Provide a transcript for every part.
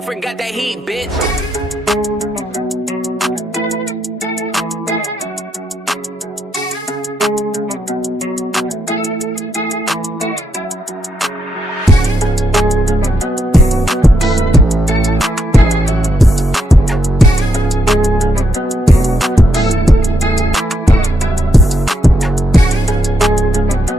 different, got that heat, bitch.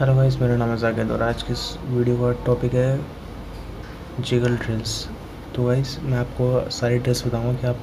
Hello guys मेरा नाम है जाकिर और आज की इस वीडियो का टॉपिक है जिगल ड्रिल्स तो गाइस मैं आपको सारी ड्रिल्स बताऊँगा कि आप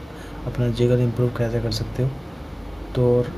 अपना जिगल इम्प्रूव कैसे कर सकते हो तो और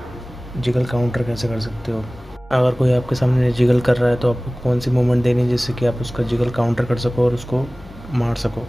जिगल काउंटर कैसे कर सकते हो। अगर कोई आपके सामने जिगल कर रहा है तो आपको कौन सी मूवमेंट देनी है जिससे कि आप उसका जिगल काउंटर कर सको और उसको मार सको।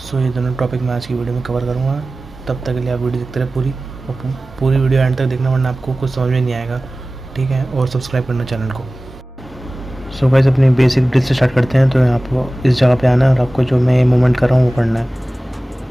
सो ये दोनों टॉपिक मैं आज की वीडियो में कवर करूँगा। तब तक के लिए आप वीडियो देखते रहे पूरी और पूरी वीडियो एंड तक देखना, वरना आपको कुछ समझ में नहीं आएगा। ठीक है? और सब्सक्राइब करना चैनल को। सो so गाइस अपनी बेसिक ड्रिल से स्टार्ट करते हैं तो आपको इस जगह पे आना है और आपको जो मैं मूवमेंट कर रहा हूँ वो करना है।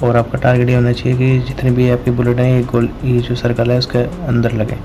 और आपका टारगेट ये होना चाहिए कि जितनी भी आपकी बुलेट हैं, ये गोल, ये जो सर्कल है, उसके अंदर लगे।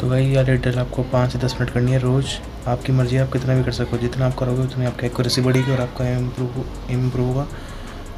तो भाई, ये ड्रिल आपको पाँच से दस मिनट करनी है रोज़। आपकी मर्ज़ी आप कितना भी कर सको, जितना आप करोगे, उतनी आपकी एक्यूरेसी बढ़ेगी और आपका इम्प्रूव इम्प्रूव होगा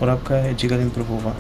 और आपका जिगल इम्प्रूव होगा।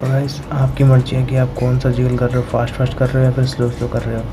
तो गाइस आपकी मर्ज़ी है कि आप कौन सा जिगल कर रहे हो फास्ट फास्ट कर रहे हो या फिर स्लो स्लो कर रहे हो।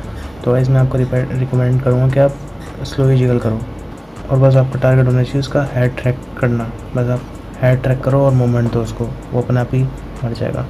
तो गाइस मैं आपको रिकमेंड करूँगा कि आप स्लो ही जिगल करो। और बस आपका टारगेट होना चाहिए उसका हेड ट्रैक करना। बस आप हेड ट्रैक करो और मूवमेंट दो उसको। वो अपने आप ही मर जाएगा।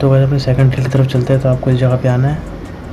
तो वैसे अपने सेकंड ड्रिल की तरफ़ चलते हैं तो आपको इस जगह पे आना है।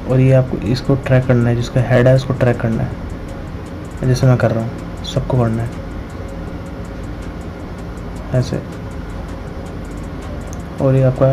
और ये आपको इसको ट्रैक करना है, जिसका हेड है, उसको ट्रैक करना है। जैसे मैं कर रहा हूँ। सबको करना है। ऐसे और ये आपका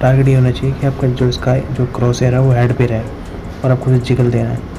टारगेट ये होना चाहिए कि आपका जो इसका जो क्रॉस एयर है, वो हेड पे रहे। और आपको उसे जिगल देना है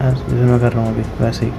जैसे मैं कर रहा हूँ अभी, वैसे ही।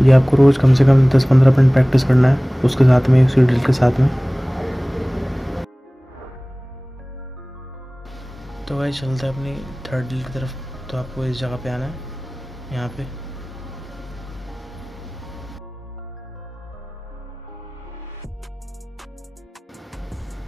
ये आपको रोज़ कम से कम 10-15 मिनट प्रैक्टिस करना है, उसके साथ में, उसी ड्रिल के साथ में। तो भाई, चलते हैं अपनी थर्ड ड्रिल की तरफ़। तो आपको इस जगह पे आना है, यहाँ पे।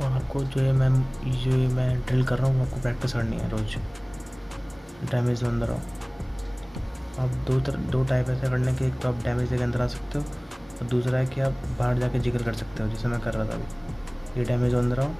और आपको जो है मैं, जो ये मैं ड्रिल कर रहा हूँ, आपको प्रैक्टिस करनी है रोज़। डैमेज के अंदर आओ। आप दो तर, दो टाइप ऐसे करने के, एक तो आप डैमेज के अंदर आ सकते हो और दूसरा है कि आप बाहर जाके ज़िक्र कर सकते हो, जैसे मैं कर रहा था अभी। ये डैमेज के अंदर आओ।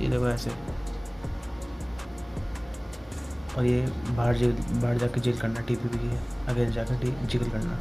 ये देखो ऐसे। और ये बाहर जिल बाहर जाके जिल करना टी पी की आगे जाकर ज़िक्र करना।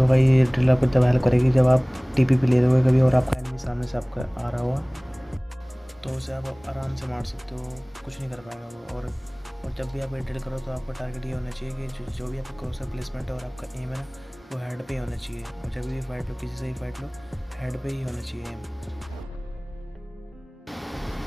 तो भाई ये ड्रिल आपको तब हेल्प करेगी जब आप टी पी ले रहे हो कभी और आपका एनिमी सामने से आपका आ रहा हुआ तो उसे आप आराम से मार सकते हो कुछ नहीं कर पाएगा वो। और और जब भी आप ये ड्रिल करो तो आपका टारगेट ये होना चाहिए कि जो, जो भी आपका क्रॉसर प्लेसमेंट है और आपका एम है वो हेड पे ही होना चाहिए। और जब भी फाइट लो किसी से ही फाइट लो हेड पे ही होना चाहिए एम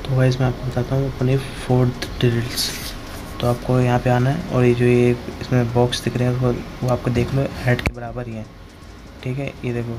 तो भाई मैं आपको बताता हूँ अपने फोर्थ ड्रिल्स तो आपको यहाँ पे आना है और ये जो ये इसमें बॉक्स दिख रहे हैं वो आपको देख लो हेड के बराबर ही है। ठीक है? ये देखो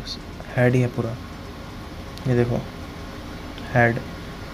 हेड ही है पूरा। ये देखो हेड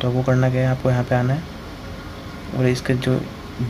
तो वो करना क्या है? आपको यहाँ पे आना है। और इसके जो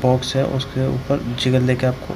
बॉक्स है, उसके ऊपर जिगल लेके आपको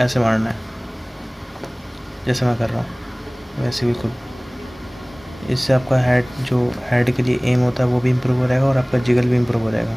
ऐसे मारना है। जैसे मैं कर रहा हूँ, वैसे बिल्कुल। इससे आपका हेड जो हेड के लिए एम होता है, वो भी इम्प्रूव हो रहेगा और आपका जिगल भी इम्प्रूव हो जाएगा।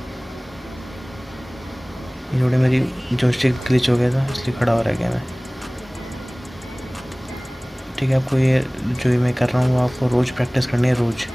थोड़ी मेरी जोस्टिक ग्लिच हो गया था, इसलिए खड़ा हो रह गया मैं। ठीक है, आपको ये जो मैं कर रहा हूँ, वो आपको रोज़ प्रैक्टिस करनी है, रोज़।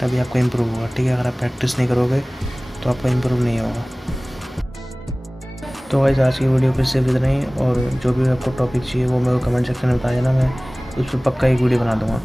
तभी आपको इम्प्रूव होगा, ठीक है? अगर आप प्रैक्टिस नहीं करोगे तो आपका इम्प्रूव नहीं होगा। तो वाइज आज की वीडियो पर सिर्फ़ इतना ही, और जो भी आपको टॉपिक चाहिए, वो मेरे को कमेंट सेक्शन में बता देना मैं उस पर पक्का एक वीडियो बना दूँगा।